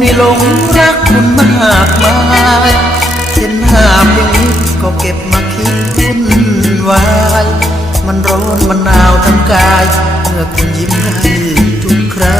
นี่หลงรักคุณมากมายเห็นหน้าเพียงนิดก็เก็บมาคิดวุ่นวายมันร้อนมันหนาวทั้งกาย เมื่อคุณยิ้มให้ทุกครา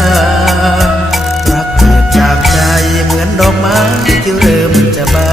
รักเกิดจากใจเหมือนดอกไม้ที่เริ่มจะบา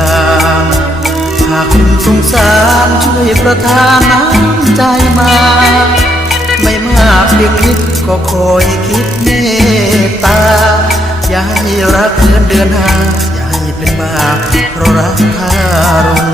นหากคุณสงสารช่วยประทานน้ำใจมาไม่มากเพียงนิดก็คอยคิดเมตตา อย่าให้รักเดือนเดือนหาอย่าให้เป็นบาปเพราะรักทารุณ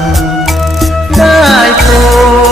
ได้โปร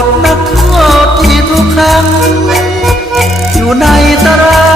ดนักโทษที่ทุกครั้ง อยู่ในตารา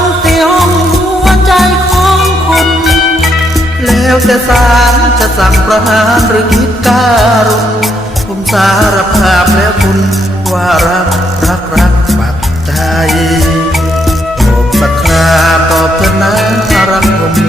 งที่ห้องหัวใจของคุณ แล้วแต่ศาลจะสั่งประหารหรือคิดการุณผมสารภาพแล้วคุณว่ารักรักรักปักใจ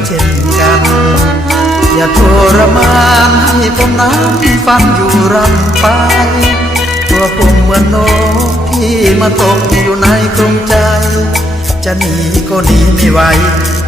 เช่นกัน อย่าทรมานให้ผมนั้ำฟันอยู่รำไปตัวผมเหมือนนกที่มาตกอยู่ในกรงใจ จะหนีก็หนีไม่ไหว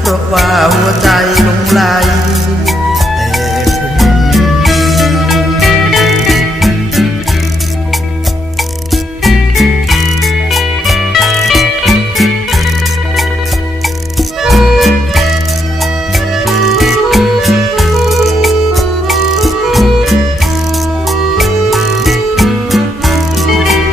เพราะว่าหัวใจลงไหล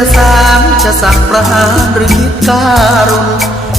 แล้วแต่ศาลจะสั่งประหารหรือคิดการุณ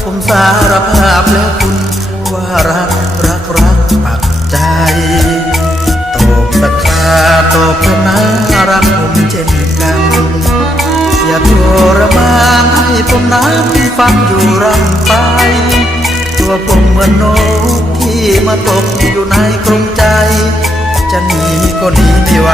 ผมสารภาพแล้วคุณ ว่ารักรักรักปักใจตกสักคาตกเถอะนะรักผมเช่นกัน อย่าทรมานให้ผมนั้นฟังอยู่รำไป ตัวผมเหมือนนกที่มาตกอยู่ในกรงใจ จะหนีก็หนีไม่ไหว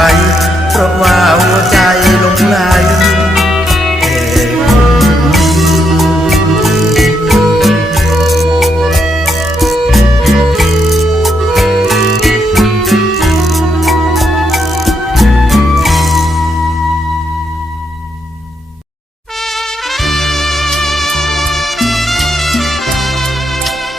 เพราะว่าหัวใจ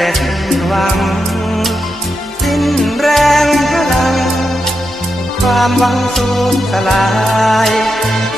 แต่สิ้นหวัง สิ้นแรงพลัง ความหวังสูญสลาย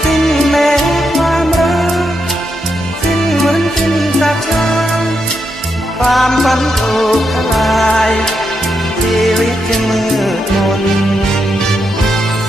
สิ้นแม้ความรัก สิ้นเหมือนสิ้นสักชาความฝันถูกทลาย ชีวิตจึงมืดมน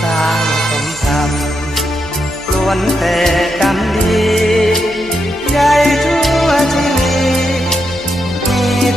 สร้างสมทำล้วนแต่กรรมดี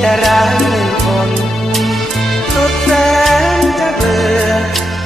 แต่รักหนึ่งคนสุดแสนจะเบื่อ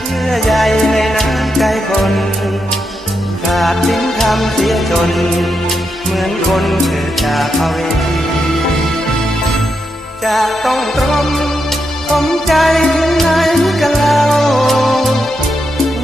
เยื่อใยในน้ำใจคน ขาดทิ้งทำเสียจน เหมือนคนเกิดจากภเวทีจะต้องตรมคมใจถึงไหนกันเล่า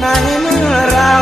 ในเมื่อเรา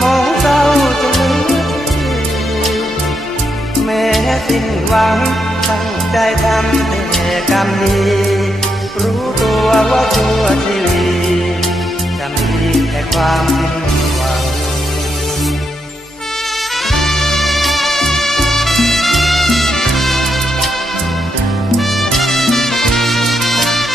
มองเศร้าจนเหลือที่แม้สิ้นหวังตั้ง ใจทำแต่กรรมดีรู้ตัวว่าชั่วชีวิตจะมีแค่ความสิ้นหวัง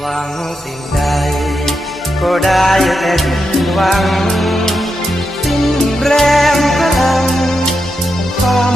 หวังสิ่งใด ก็ได้แต่สิ้นหวัง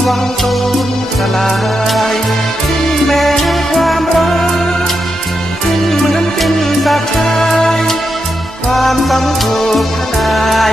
วังสูญสลายสิ้นแม้ความรักสิ้นเหมือนสิ้นสักชายความฝังถูกทลาย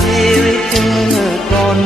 ชีวิตจึงมืดมน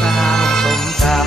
สร้างสมกับ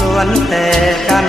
ล้วนแต่กัน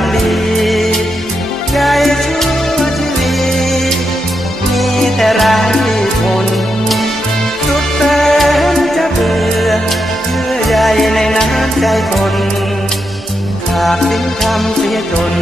าดสิ้นทำเสียจน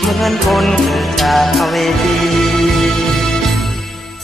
เหมือนคนเกิดจากเวที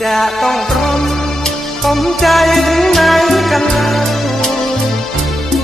จะต้องตรมผมใจถึงไหนกันเล่า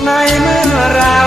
ในเมื่อเรา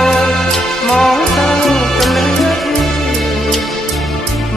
มองเศร้าจนเลือที่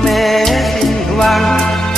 แม้สิ้นหวัง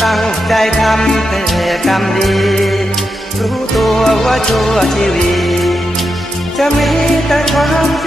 ตั้งใจทำแต่กรรมดี รู้ตัวว่าชั่วชีวิตจะมีแต่ความสิ้นหวัง